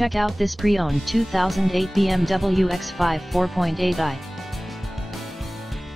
Check out this pre-owned 2008 BMW X5 4.8i.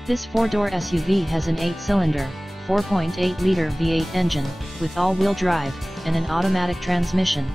This four-door SUV has an 8-cylinder, 4.8-liter V8 engine, with all-wheel drive, and an automatic transmission.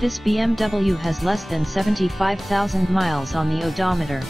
This BMW has less than 75,000 miles on the odometer.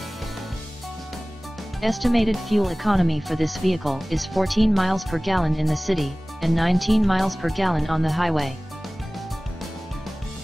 Estimated fuel economy for this vehicle is 14 miles per gallon in the city, and 19 miles per gallon on the highway.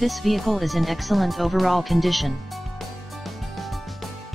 This vehicle is in excellent overall condition.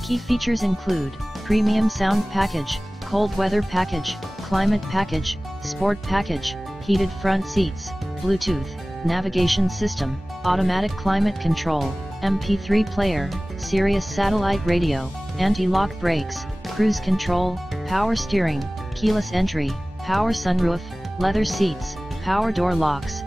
Key features include, Premium Sound Package, Cold Weather Package, Climate Package, Sport Package, Heated Front Seats, Bluetooth, Navigation System, Automatic Climate Control, MP3 Player, Sirius Satellite Radio, Anti-Lock Brakes, Cruise Control, Power Steering, Keyless Entry, Power Sunroof, Leather Seats, Power Door Locks,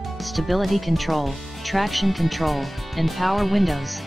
Stability Control, Traction Control, and Power Windows.